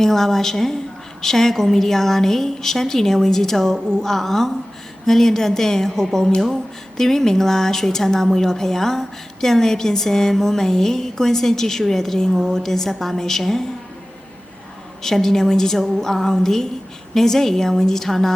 င်္ဂလာပါရှင်ရှမ်းကွန်မီဒီယာကနေရှမ်းပြည်နယ်ဝန်ကြီးချုပ်ဦးအောင်အောင်ငလျင်တန်တဲ့ဟိုပုံမျိုးသီရိမင်္ဂလာရွှေချမ်းသာမွေတော်ဖရာပြန်လည်ပြင်ဆင်မွမ်းမံရေးကွင်းစင်ကြည့်ရှုတဲ့တဲ့ရင်ကိုတင်ဆက်ပါမယ်ရှင်ရှမ်းပြည်နယ်ဝန်ကြီးချုပ်ဦးအောင်အောင်သည်နေဆက်ရေးရန်ဝန်ကြီးဌာန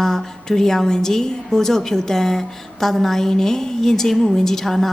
ဒုတိယဝန်ကြီးဗိုလ်ချုပ်ဖြိုတန်းသာသနာရေးနဲ့ယဉ်ကျေးမှုဝန်ကြီးဌာန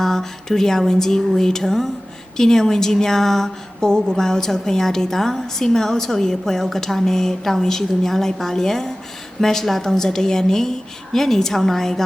ဒုတိယဝန်ကြီးဦးအေထွန်း ပြည်내ဝန်ကြီးများပိုးကိုပိုင်အုပ်ချုပ်ခွင့်ရဒေတာစီမံအုပ်ချုပ်ရေးအဖွဲ့ဥက္ကဋ္ဌနဲ့တာဝန်ရှိသူများလိုက်ပါလျက်မတ်လ31ရက်နေ့ညနေ6နာရီက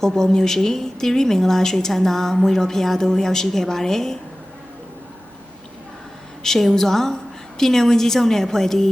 ဟိုပုံမြို့ရှိတိရိမင်္ဂလာရွှေချမ်းသာမွေတော်ဖရာသို့ရောက်ရှိခဲ့ပါတယ်။ရှေးဦးစွာ ပြည်내ဝန်ကြီးချုပ်နဲ့အဖွဲ့တီ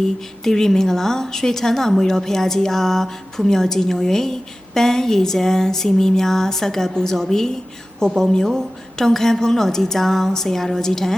တိရိမင်္ဂလာရွှေချမ်းသာမွေတော်ဖရာကြီးအားဖူးမြော်ကြည်ညို၍ပန်းရည်စံစီမီများဆက်ကပ်ပူဇော်ပြီးဟိုပုံမျိုးတုံခမ်းဖုံးတော်ကြီးကျောင်းဆရာတော်ကြီးထံ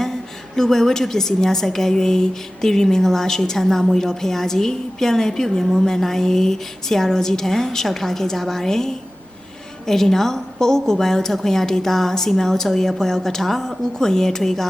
လူဝဲဝတ္ထုပစ္စည်းများဆက်ကပ်၍တိရိမင်္ဂလာရွှေချမ်းသာမွေတော်ဖရာကြီးပြန်လည်ပြုပြင်မွမ်းမံနိုင်ရေးဆရာတော်ကြီးထံလျှောက်ထားခဲ့ကြပါတယ်။ အဲဒီနောက်ပိုးအိုကိုပိုင်အုပ်ချုပ်ခွင့်ရဒေတာစီမံအုပ်ချုပ်ရေးအဖွဲ့ဥက္ကဋ္ဌဦးခွန်ရဲထွေးက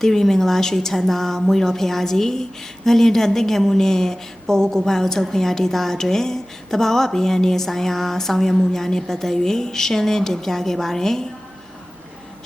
တိရိမင်္ဂလာရွှေချမ်းသာမွေတော်ဖရာကြီးငလျင်တန်တင့်ခဲ့မှုနဲ့ပိုးအိုကိုပိုင်အုပ်ချုပ်ခွင့်ရဒေတာအတွင်းတဘာဝဘေးရန်နဲ့ဆိုင်ရာဆောင်ရွက်မှုများနဲ့ပတ်သက်၍ရှင်းလင်းတင်ပြခဲ့ပါတယ်။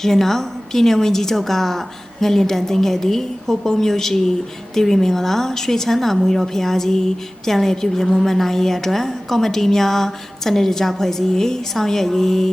ယင်းနောက်ပြည်내ဝင်ကြီးချုပ်ကငလင်တန်တင်ခဲ့သည့်ဟိုပုံမျိုးရှိတိရိမင်္ဂလာရွှေချမ်းသာမွေတော်ဖရာကြီးပြန်လည်ပြုပြင်မွမ်းမံနိုင်ရေးအတွက်ကော်မတီများစနစ်တကျဖွဲ့စည်းရေးဆောင်ရွက်ရေး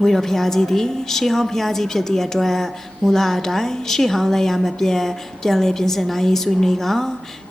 ငွေတော်ဖရာကြီးသည်ရှေးဟောင်းဖရာကြီးဖြစ်သည့်အတွက်မူလအတိုင်းရှေးဟောင်းလက်ရမပြတ်ပြန်လည်ပြင်ဆင်နိုင်ရေးဆွေးနွေးက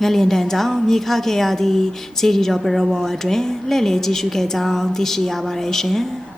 ငလင်တန်ကြောင့်မြေခခဲ့ရသည့်ဇေဒီတော်ပရဝေါ်အတွင်လှည့်လည်ကြည့်ရှုခဲ့ကြောင်းသိရှိရပါတယ်ရှင်။